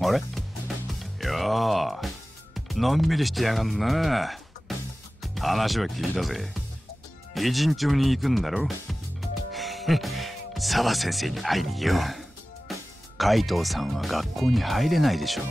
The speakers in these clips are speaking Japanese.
あれ？いやのんびりしてやがんな。話は聞いたぜ。偉人町に行くんだろ？沢先生に会いによ海藤さんは学校に入れないでしょ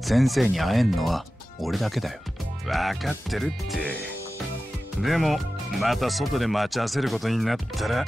先生に会えんのは俺だけだよ。分かってるって。でもまた外で待ち合わせることになったら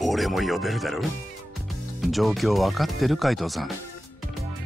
俺も呼べるだろ状況分かってる海藤さん。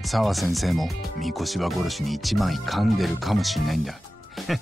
沢先生も三越場殺しに一枚噛んでるかもしんないんだ。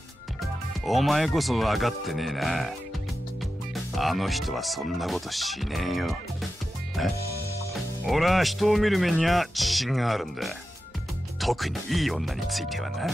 お前こそ分かってねえな。あの人はそんなことしねえよ。え？俺は人を見る目には自信があるんだ。特にいい女についてはな。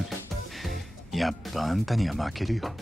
やっぱあんたには負けるよ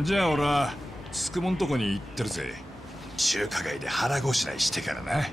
じゃあ俺はつくもんとこに行ってるぜ。中華街で腹ごしらえしてからな。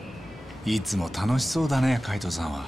いつも楽しそうだね海藤さんは。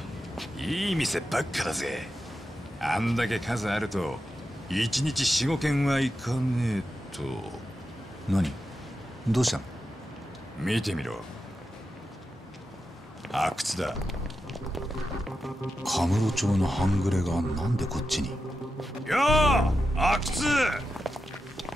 いい店ばっかだぜ。あんだけ数あると一日四五軒は行かねえと。何？どうしたの？見てみろ。阿久津だ。カムロ町の半グレがなんでこっちに？よー阿久津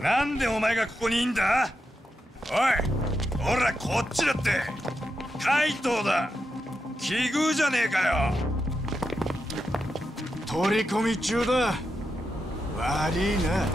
なんでお前がここにいんだ？おいほらこっちだって。怪盗だ。奇遇じゃねえかよ。取り込み中だ。悪いな。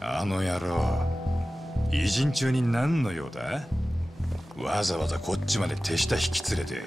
あの野郎偉人中に何の用だ？わざわざこっちまで手下引き連れて。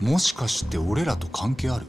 もしかして俺らと関係ある？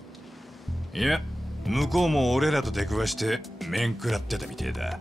いや向こうも俺らと出くわして面食らってたみてえだ。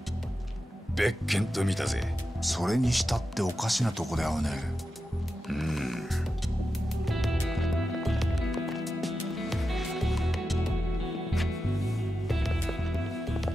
別件と見たぜ。それにしたっておかしなとこだよね。うん。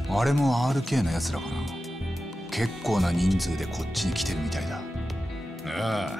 あれも RK のやつらかな。結構な人数でこっちに来てるみたいだ。ああ。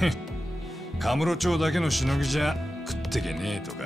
カムロ町だけのしのぎじゃ食ってけねえとか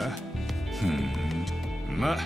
まあ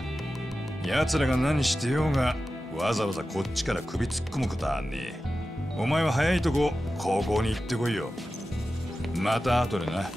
奴らが何してようがわざわざこっちから首突っ込むことはあんねえ。お前は早いとこ高校に行ってこいよ。また後でな。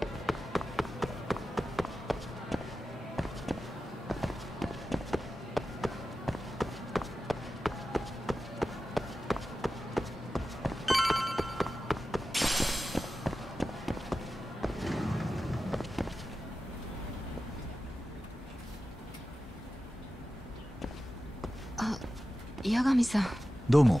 八神さん。どうも。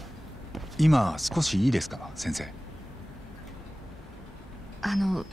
今少しいいですか先生？あの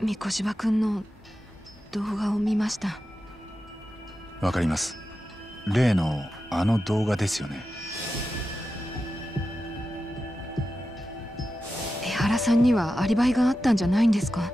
三越場君の動画を見ました。わかります。例のあの動画ですよね。江原さんにはアリバイがあったんじゃないんですか？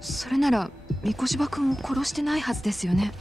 それなら三越場君を殺してないはずですよね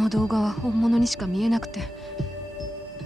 の動画は本物にしか見えなくて。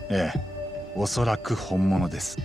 ええおそらく本物です。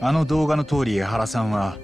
あの動画の通り江原さんは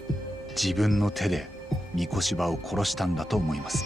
自分の手で三越場を殺したんだと思います。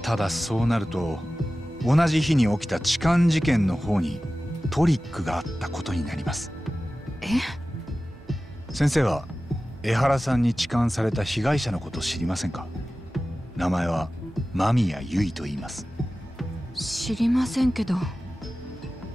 ただそうなると同じ日に起きた痴漢事件の方にトリックがあったことになります。え？先生は江原さんに痴漢された被害者のこと知りませんか？名前は間宮由衣と言います知りませんけど。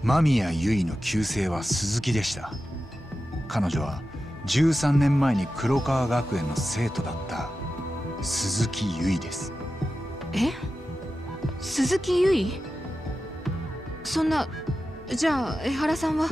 間宮由衣の旧姓は鈴木でした。彼女は13年前に黒川学園の生徒だった鈴木由衣です。え？鈴木結衣そんなじゃあ江原さんは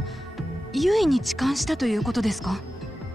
結衣に痴漢したということですか？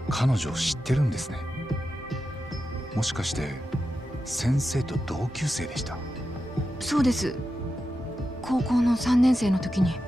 彼女を知ってるんですね。もしかして先生と同級生でした。そうです高校の3年生の時に。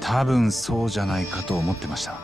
多分そうじゃないかと思ってました。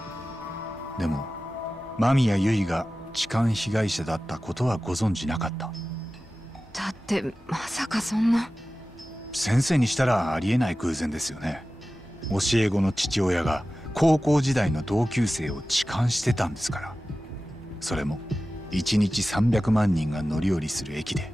でも間宮由衣が痴漢被害者だったことはご存じなかった。だってまさかそんな。先生にしたらありえない偶然ですよね。教え子の父親が高校時代の同級生を痴漢してたんですから。それも1日300万人が乗り降りする駅で。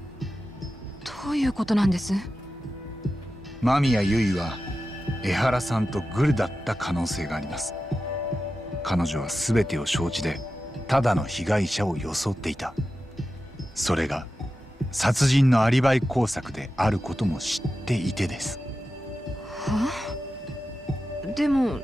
どういうことなんです？間宮由衣は江原さんとグルだった可能性があります。彼女は全てを承知でただの被害者を装っていた。それが殺人のアリバイ工作であることも知っていてです。は？あでも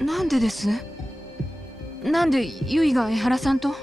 なんでです？なんでゆいが江原さんと？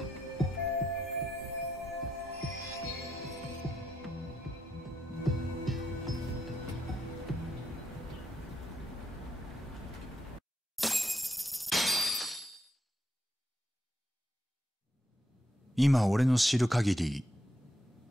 今俺の知る限り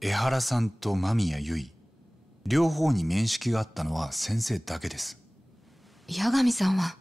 江原さんと間宮由衣両方に面識があったのは先生だけです。八神さんは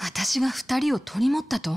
私が二人を取り持ったと？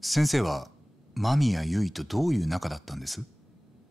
先生は間宮由衣とどういう仲だったんです？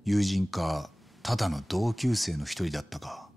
友人かただの同級生の一人だったか。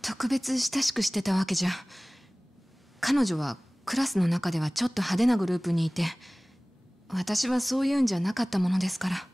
特別親しくしてたわけじゃ。彼女はクラスの中ではちょっと派手なグループにいて私はそういうんじゃなかったものですから。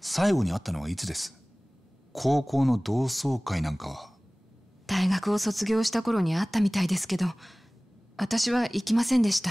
最後に会ったのはいつです？高校の同窓会なんかは。大学を卒業した頃に会ったみたいですけど私は行きませんでした。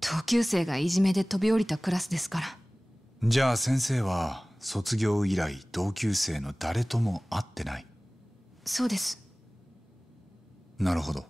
同級生がいじめで飛び降りたクラスですから。じゃあ先生は卒業以来同級生の誰とも会ってない？そうです。なるほど。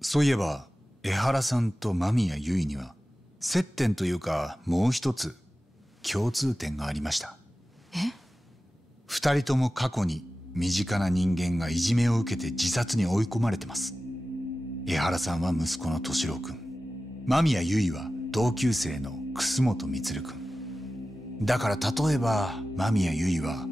そういえば江原さんと間宮由衣には接点というかもう一つ共通点がありました。え？二人とも過去に身近な人間がいじめを受けて自殺に追い込まれてます。江原さんは息子の敏郎君。間宮由衣は同級生の楠本充君。だから例えば間宮由衣は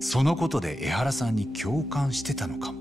そのことで江原さんに共感してたのかも。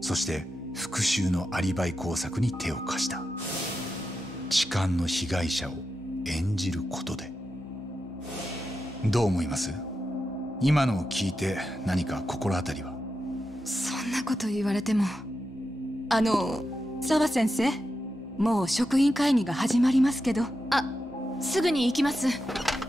そして復讐のアリバイ工作に手を貸した痴漢の被害者を演じることで。どう思います？今のを聞いて何か心当たりは？そんなこと言われても。あの澤先生もう職員会議が始まりますけど。あすぐに行きます。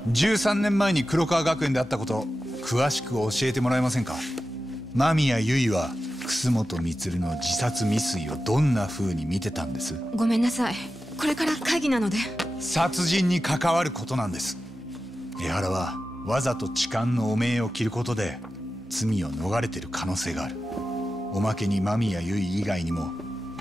13年前に黒川学園であったこと詳しく教えてもらえませんか？間宮由衣は楠本充の自殺未遂をどんな風に見てたんです？ごめんなさいこれから会議なので。殺人に関わることなんです。江原はわざと痴漢の汚名を着ることで罪を逃れてる可能性がある。おまけに間宮由衣以外にも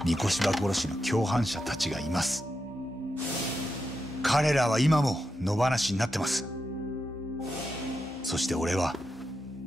三越場殺しの共犯者たちがいます。彼らは今も野放しになってます。そして俺は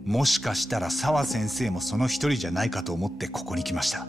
もしかしたら沢先生もその一人じゃないかと思ってここに来ました。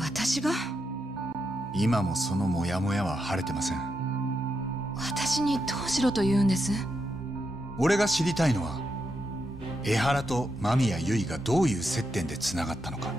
私が？今もそのモヤモヤは晴れてません。私にどうしろと言うんです？俺が知りたいのは江原と間宮由衣がどういう接点でつながったのか。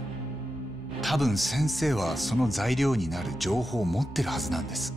多分先生はその材料になる情報を持ってるはずなんです。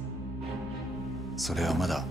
それはまだ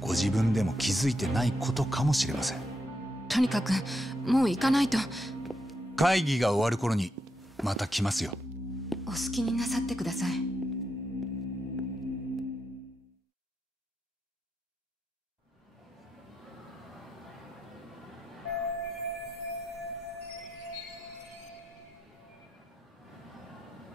ご自分でも気づいてないことかもしれません。とにかくもう行かないと。会議が終わる頃にまた来ますよ。お好きになさってください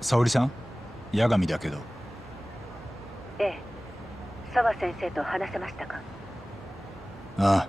沙織さん？八神だけど。ええ。澤先生と話せましたか？ああ。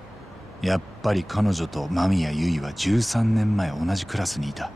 やっぱり彼女と間宮由衣は13年前同じクラスにいた。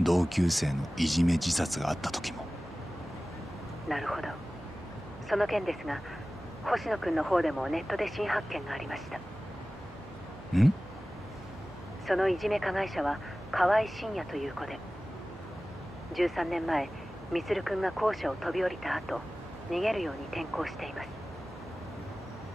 同級生のいじめ自殺があった時も。なるほど。その件ですが星野くんの方でもネットで新発見がありました。ん？そのいじめ加害者は河合信也という子で13年前充くんが校舎を飛び降りた後逃げるように転校しています。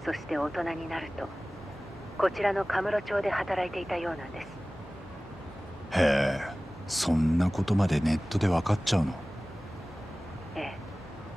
そして大人になるとこちらのカムロ町で働いていたようなんです。へえそんなことまでネットで分かっちゃうの？ええ。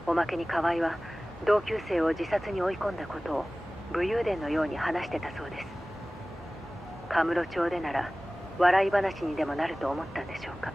おまけに河合は同級生を自殺に追い込んだことを武勇伝のように話してたそうです。カムロ町でなら笑い話にでもなると思ったんでしょうか？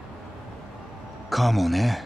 かもね。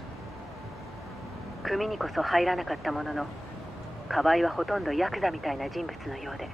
組にこそ入らなかったものの河合はほとんどヤクザみたいな人物のようで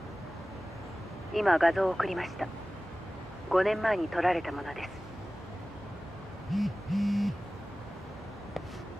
今画像を送りました。5年前に撮られたものです。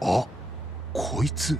あこいつ。知っ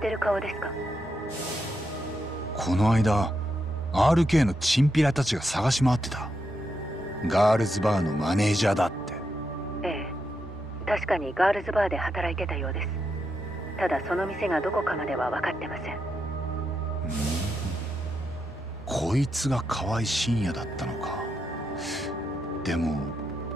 てる顔ですか？この間 RK のチンピラたちが探し回ってた。ガールズバーのマネージャーだっかにガールズバーで働いてたようです。ただその店がどこかまでは分かってません。こいつが河合深也だったのか。でも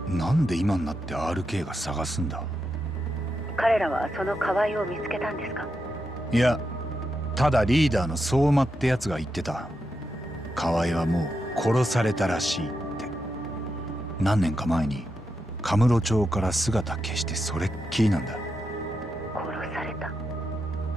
なんで今になって RK が探すんだ？彼らはその河合を見つけたんですか？いやただリーダーの相馬ってやつが言ってた。河合はもう殺されたらしいって。何年か前にカムロ町から姿消してそれっきりなんだ。殺された。あ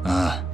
あ。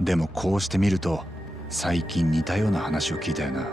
でもこうして見ると最近似たような話を聞いたよな。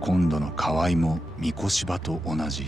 今度の河合も三越芝と同じ。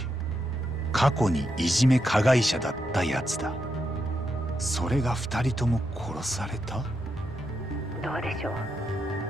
過去にいじめ加害者だったやつだ。それが二人とも殺された？どうでしょう。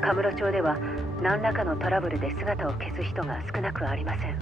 カムロ町では何らかのトラブルで姿を消す人が少なくありません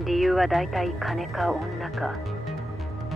理由は大体金か女か。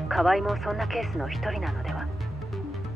河合もそんなケースの一人なのでは？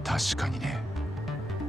確かにね。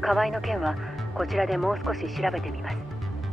河合の件はこちらでもう少し調べてみます。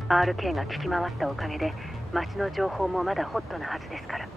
RK が聞き回ったおかげで町の情報もまだホットなはずですから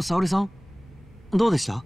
沙織さん？どうでした？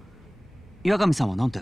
八神さんはなんて？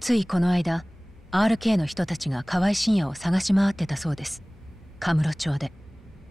ついこの間 RK の人たちが河合信也を探し回ってたそうです。カムロ町で。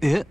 え？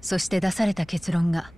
そして出された結論が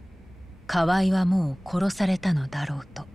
河合はもう殺されたのだろうと。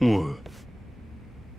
おい。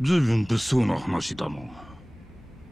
ずいぶん物騒な話だな。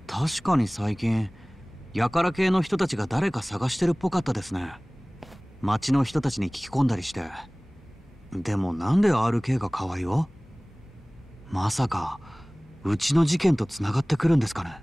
確かに最近やから系の人たちが誰か探してるっぽかったですね。町の人たちに聞き込んだりしてでもなんで RK が河合をまさかうちの事件とつながってくるんですかね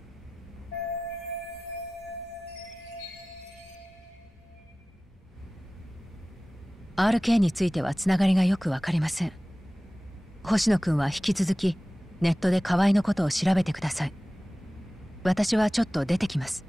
？RK についてはつながりがよく分かりません。星野くんは引き続きネットで河合のことを調べてください。私はちょっと出てきます。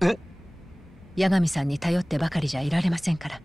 え？八神さんに頼ってばかりじゃいられませんから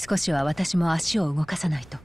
少しは私も足を動かさないと。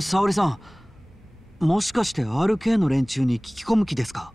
沙織さんもしかして RK の連中に聞き込む気ですか？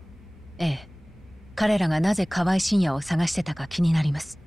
ええ。彼らがなぜ河合信也を探してたか気になります。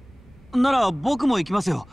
なら僕も行きますよ。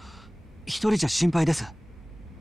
一人じゃ心配です。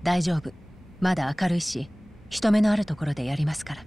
大丈夫。まだ明るいし人目のあるところでやりますから。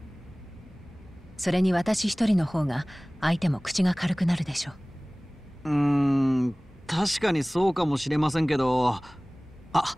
それに私一人の方が相手も口が軽くなるでしょう。ーん確かにそうかもしれませんけど。あ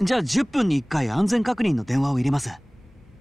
じゃあ10分に1回安全確認の電話を入れます。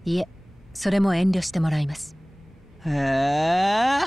いえそれも遠慮してもらいます。へえ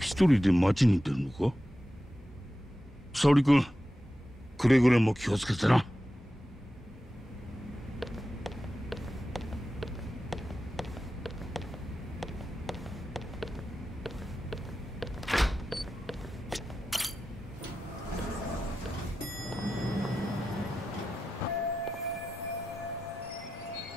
一人で町に出るのか？沙織君くれぐれも気をつけてな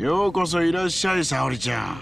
ようこそいらっしゃい沙織ちゃん。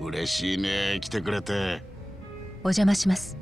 嬉しいね来てくれて。お邪魔します。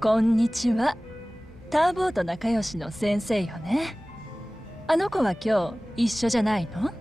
こんにちは。ターボーと仲良しの先生よね。あの子は今日一緒じゃないの？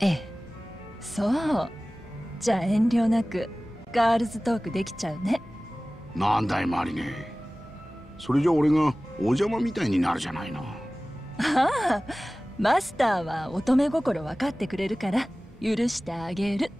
ええ。そう。じゃあ遠慮なくガールズトークできちゃうね。なんだいマリネそれじゃ俺がお邪魔みたいになるじゃないの。ああ。マスターは乙女心分かってくれるから許してあげる。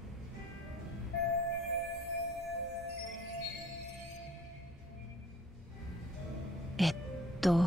えっと。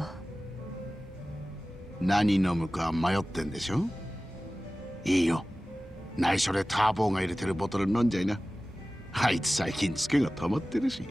何飲むか迷ってんでしょ？いいよ。内緒でターボーが入れてるボトル飲んじゃいな。あいつ最近ツケが溜まってるし。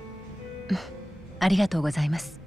ありがとうございます。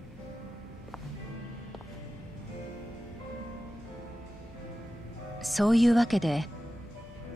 そういうわけで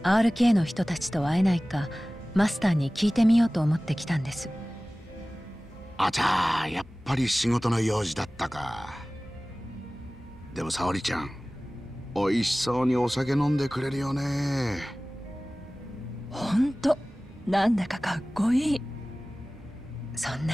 RK の人たちと会えないかマスターに聞いてみようと思ってきたんです。あちゃーやっぱり仕事の用事だったか。でも沙織ちゃん美味しそうにお酒飲んでくれるよね。ほんとなんだかかっこいい。そんな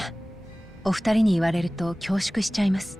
お二人に言われると恐縮しちゃいます。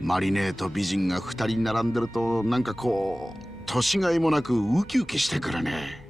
マリネーと美人が二人並んでるとなんかこう年がいもなくウキウキしてくるね。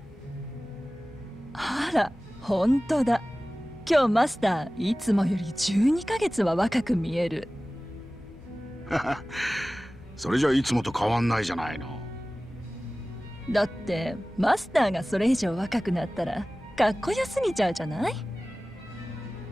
あらほんとだ。今日マスターいつもより12ヶ月は若く見える。それじゃいつもと変わんないじゃないの。だってマスターがそれ以上若くなったらかっこよすぎちゃうじゃない？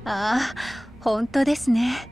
ああ本当ですね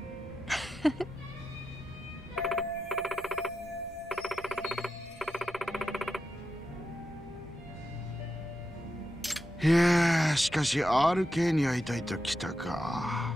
いやしかし RK に会いたいと来たか。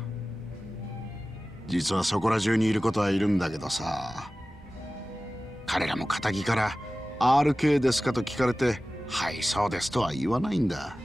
実はそこら中にいることはいるんだけどさ。彼らも仇から「RK ですか?」と聞かれて「はいそうです」とは言わないんだ。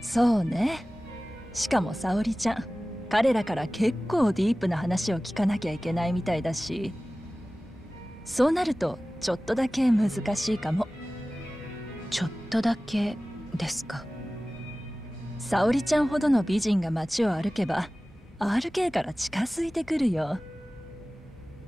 そうね。しかも沙織ちゃん彼らから結構ディープな話を聞かなきゃいけないみたいだし。そうなるとちょっとだけ難しいかも。ちょっとだけですか？沙織ちゃんほどの美人が街を歩けば RK から近づいてくるよ。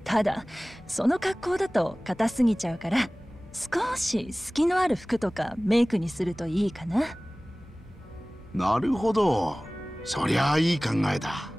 ただその格好だと硬すぎちゃうから少し隙のある服とかメイクにするといいかな。なるほど。そりゃあいい考えだ。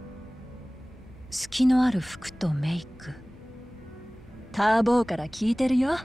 隙のある服とメイク。ターボーから聞いてるよ。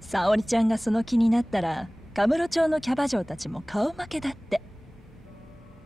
沙織ちゃんがその気になったらカムロ町のキャバ嬢たちも顔負けだって。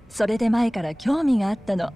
それで前から興味があったの。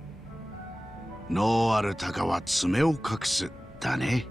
ノーアルタカは爪を隠すだね。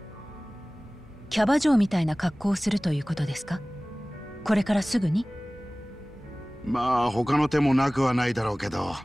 キャバ嬢みたいな格好をするということですか？これからすぐに？まあ他の手もなくはないだろうけど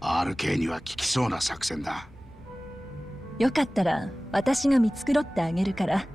RK には効きそうな作戦だ。よかったら私が見繕ってあげるから。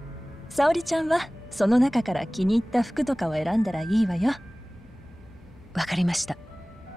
沙織ちゃんはその中から気に入った服とかを選んだらいいわよ。わかりました。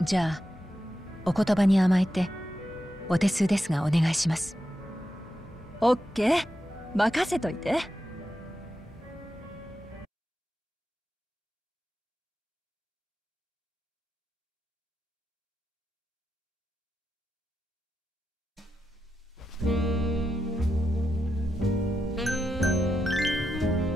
じゃあお言葉に甘えてお手数ですがお願いします。オッケー。任せといて。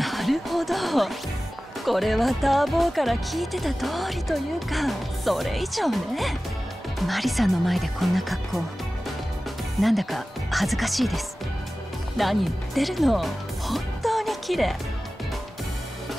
なるほど。これはターボーから聞いてた通りというかそれ以上ね。マリさんの前でこんな格好。なんだか恥ずかしいです。何言ってるの。本当に綺麗。い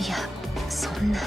やそんな。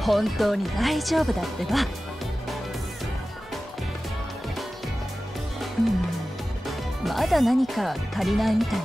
本当に大丈夫だってば。うん。まだ何か足りないみたい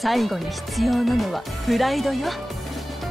最後に必要なのはプライドよ。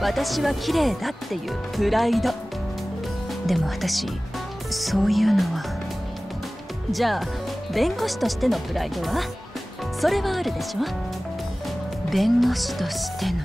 私は綺麗だっていうプライド。でも私そういうのは。じゃあ弁護士としてのプライドは？それはあるでしょ？弁護士としての。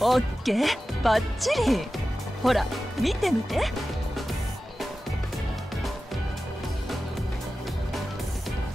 オッケーバッチリ。ほら見てみて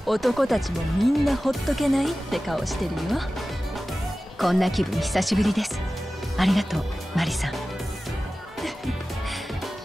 男たちもみんなほっとけないって顔してるよ。こんな気分久しぶりです。ありがとうマリさん。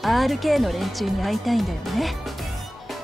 RK の連中に会いたいんだよね。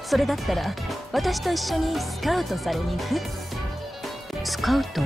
それだったら私と一緒にスカウトされに行く？スカウト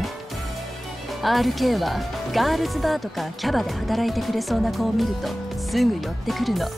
？RK はガールズバーとかキャバで働いてくれそうな子を見るとすぐ寄ってくるの。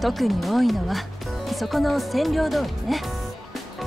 特に多いのはそこの占領通りね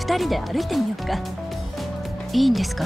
2人で歩いてみようか。いいんですか？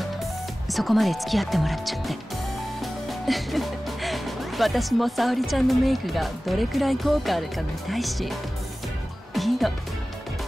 そこまで付き合ってもらっちゃって。私も沙織ちゃんのメイクがどれくらい効果あるか見たいし。いいの。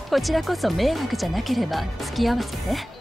こちらこそ迷惑じゃなければ付き合わせて。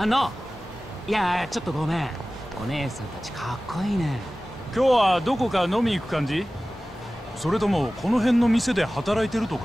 あのいやちょっとごめん。お姉さんたちかっこいいね。今日はどこか飲み行く感じ？それともこの辺の店で働いてるとか？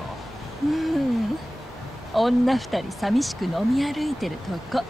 うん。女二人寂しく飲み歩いてるとこ。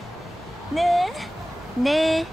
ねえ。ねえ。え？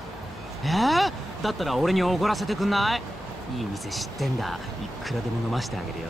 ー、だったら俺におごらせてくんない？いい店知ってんだ。いくらでも飲ましてあげるよ。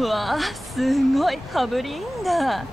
うわすごい。羽振りいいんだ。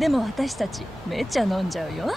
でも私たちめっちゃ飲んじゃうよ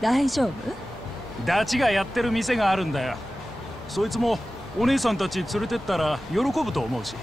大丈夫？ダチがやってる店があるんだよ。そいつもお姉さんたち連れてったら喜ぶと思うし。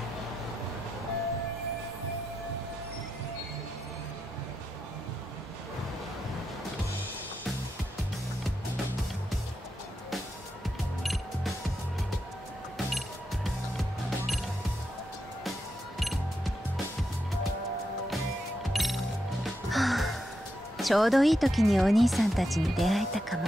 ちょうどいい時にお兄さんたちに出会えたかも。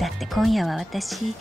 だって今夜は私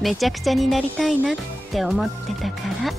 めちゃくちゃになりたいなって思ってたから。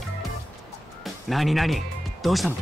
何何どうしたの？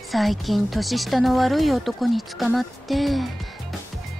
最近年下の悪い男に捕まって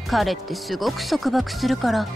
彼ってすごく束縛するから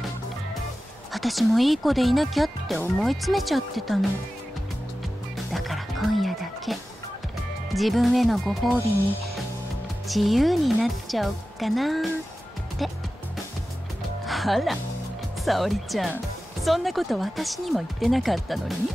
私もいい子でいなきゃって思い詰めちゃってたの。だから今夜だけ自分へのご褒美に自由になっちゃおっかなって。あら沙織ちゃん。そんなこと私にも言ってなかったのに？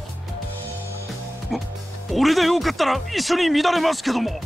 俺でよかったら一緒に乱れますけども。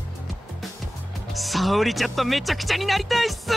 沙織ちゃんとめちゃくちゃになりたいっす。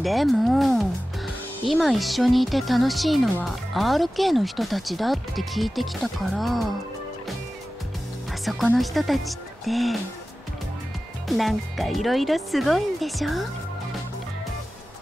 でも今一緒にいて楽しいのは RK の人たちだって聞いてきたから。あそこの人たちってなんかいろいろすごいんでしょ？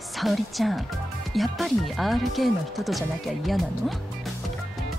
沙織ちゃんやっぱり RK の人とじゃなきゃ嫌なの？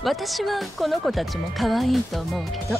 私はこの子たちも可愛いと思うけど。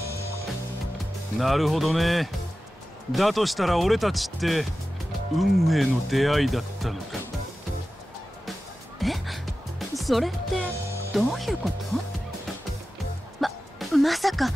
なるほどね。だとしたら俺たちって運命の出会いだったのかえ？それってどういうこと？ままさか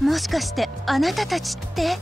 もしかしてあなたたちって？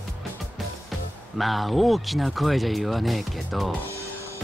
まあ大きな声じゃ言わねえけど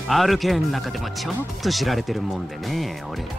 RK の中でもちょっと知られてるもんでね俺ら。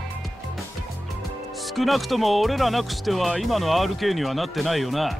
少なくとも俺らなくしては今の RK にはなってないよな。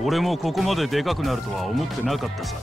俺もここまででかくなるとは思ってなかったさ。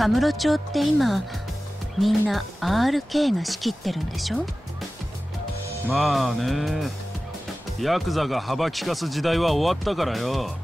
カムロ町って今みんな RK が仕切ってるんでしょ？まあね。ヤクザが幅利かす時代は終わったからよ。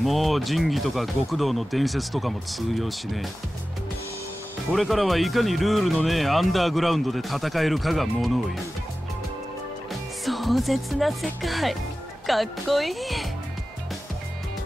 もう仁義とか極道の伝説とかも通用しねえ。これからはいかにルールのねえアンダーグラウンドで戦えるかがものを言う。壮絶な世界。かっこいい。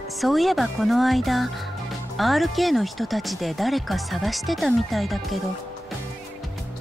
そういえばこの間 RK の人たちで誰か探してたみたいだけど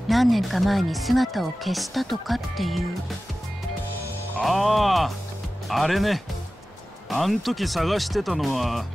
何年か前に姿を消したとかっていう。あああれね。あん時探してたのは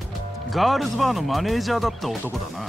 ガールズバーのマネージャーだった男だな。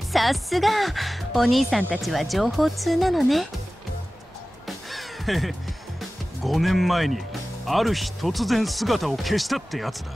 さすが。お兄さんたちは情報通なのね。5年前にある日突然姿を消したってやつだ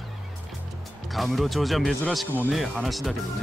カムロ町じゃ珍しくもねえ話だけどね。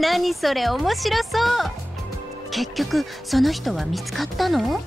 何それ面白そう。結局その人は見つかったの？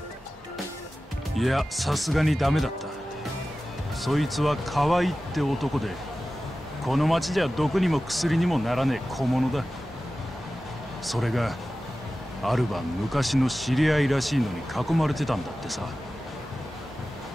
いやさすがにダメだった。そいつは河合って男でこの町じゃ毒にも薬にもならねえ小物だ。それがある晩昔の知り合いらしいのに囲まれてたんだってさ。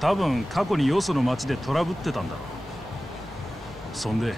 多分過去によその町でトラブってたんだろうそんで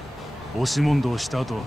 押し問答した後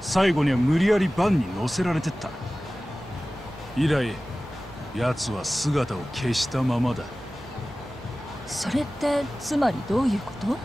最後には無理やりバンに乗せられてった。以来奴は姿を消したままだ。それってつまりどういうこと？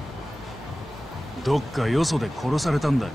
どっかよそで殺されたんだ。よ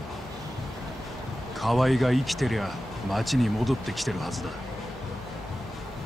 河合が生きてりゃ町に戻ってきてるはずだ。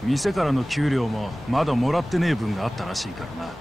店からの給料もまだもらってねえ分があったらしいからな。っ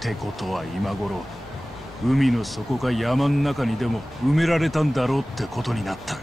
てことは今頃海の底か山の中にでも埋められたんだろうってことになった。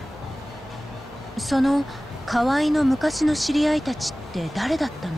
その河合の昔の知り合いたちって誰だったの？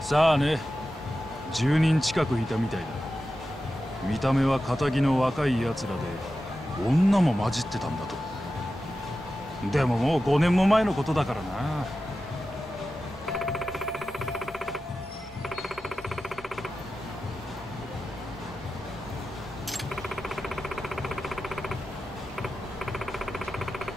さあね10人近くいたみたいだ。見た目は仇の若いやつらで女も混じってたんだと。でももう5年も前のことだからな。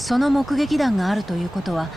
その目撃談があるということは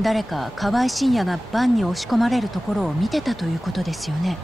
誰か河合信也がバンに押し込まれるところを見てたということですよね。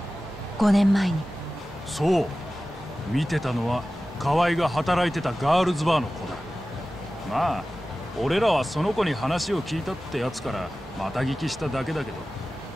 5年前に。そう。見てたのは河合が働いてたガールズバーの子だ。まあ俺らはその子に話を聞いたってやつからまた聞きしただけだけど。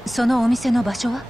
そのお店の場所は？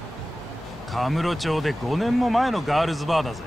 カムロ町で5年も前のガールズバーだぜ。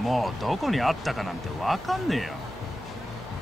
もうどこにあったかなんてわかんねえよ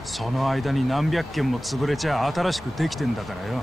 その間に何百件も潰れちゃ新しくできてんだからよ。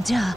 じゃあ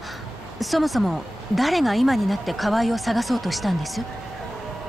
そもそも誰が今になって河合を探そうとしたんです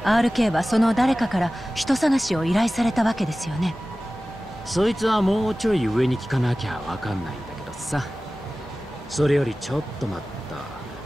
？RK はその誰かから人探しを依頼されたわけですよね。そいつはもうちょい上に聞かなきゃわかんないんだけどさ。それよりちょっと待った。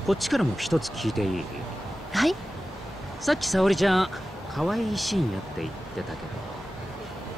こっちからも一つ聞いていい？はい。さっき沙織ちゃん河合信也って言ってたけ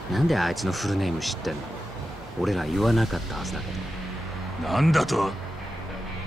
ど。なんであいつのフルネーム知ってんの？俺ら言わなかったはずだけど。なんだと？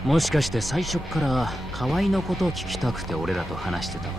もしかして最初から河合のことを聞きたくて俺らと話してたわ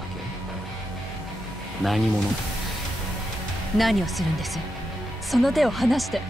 け？何者？何をするんです？その手を離して。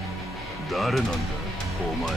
誰なんだお前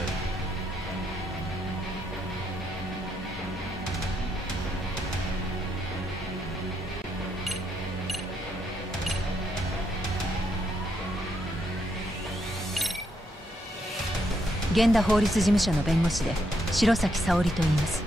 源田法律事務所の弁護士で白崎沙織と言います。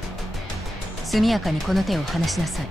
速やかにこの手を離しなさい。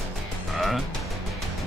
あ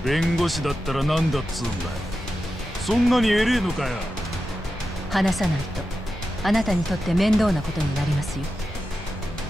弁護士だったら何だっつうんだそんなに偉えのかよ。話さないと。あなたにとって面倒なことになりますよ。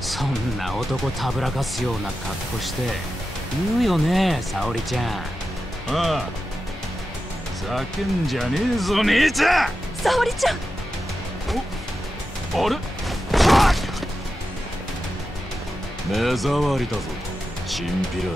そんな男たぶらかすような格好して。言うよね沙織ちゃん。ああ。ざけんじゃねえぞ姉ちゃん。沙織ちゃん！おあれ？目障りだぞ。チンピラ。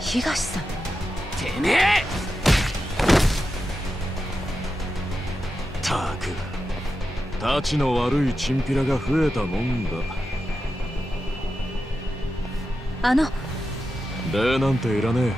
東さん。てめえ！たく。たちの悪いチンピラが増えたもんだ。あの。礼なんていらねえ。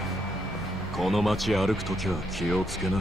この街歩くときは気をつけな。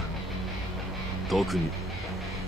特に。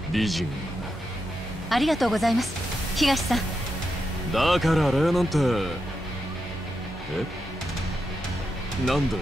美人ありがとうございます。東さん。だから礼なんてえ？なんで？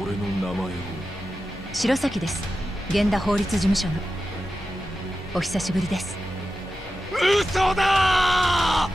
俺の名前を。白崎です。源田法律事務所の。お久しぶりです。嘘だ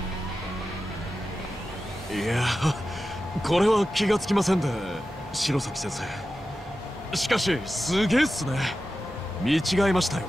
いやこれは気がつきませんで白崎先生。しかしすげえっすね。見違えましたよ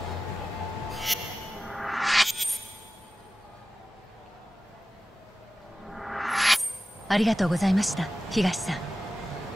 ありがとうございました東さん。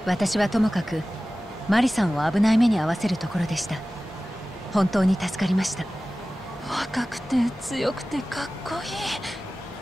私はともかくマリさんを危ない目に遭わせるところでした。本当に助かりました。若くて強くてかっこ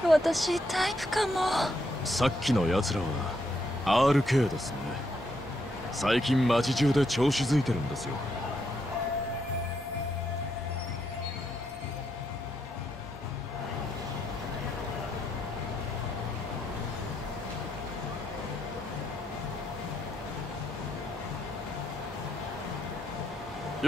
いい。私タイプかも。さっきの奴らは RK ですね。最近街中で調子づいてるんですよ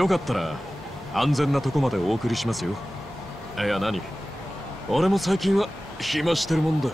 よかったら安全なとこまでお送りしますよ。いや何？俺も最近は暇してるもんだ。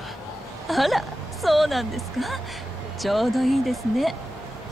あらそうなんですか？ちょうどいいですね。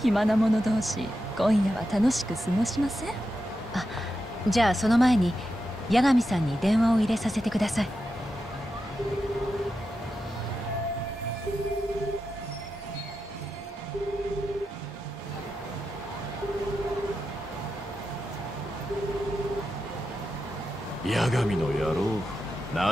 暇な者同士今夜は楽しく過ごしません？あじゃあその前に八神さんに電話を入れさせてください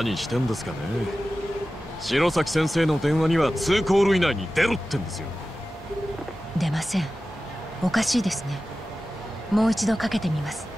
何してんですかね。白崎先生の電話には2コール以内に出ろってんですよ。出ません。おかしいですね。もう一度かけてみます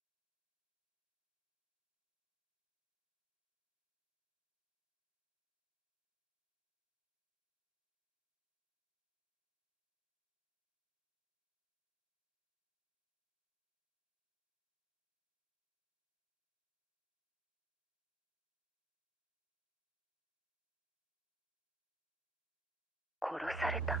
殺されたあ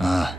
あ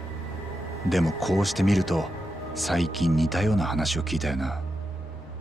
でもこうして見ると最近似たような話を聞いたよな。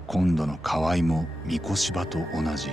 今度の河合も三越場と同じ。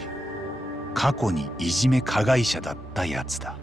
過去にいじめ加害者だったやつだ。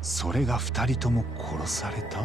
それが二人とも殺された？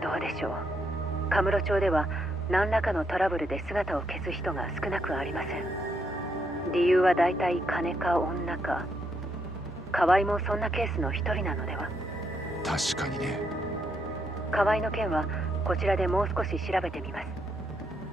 どうでしょう。カムロ町では何らかのトラブルで姿を消す人が少なくありません。理由は大体金か女か。河合もそんなケースの一人なのでは。確かにね河合の件はこちらでもう少し調べてみます。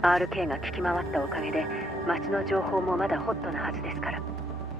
RK が聞き回ったおかげで町の情報もまだホットなはずですから。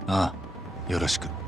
ああよろしく。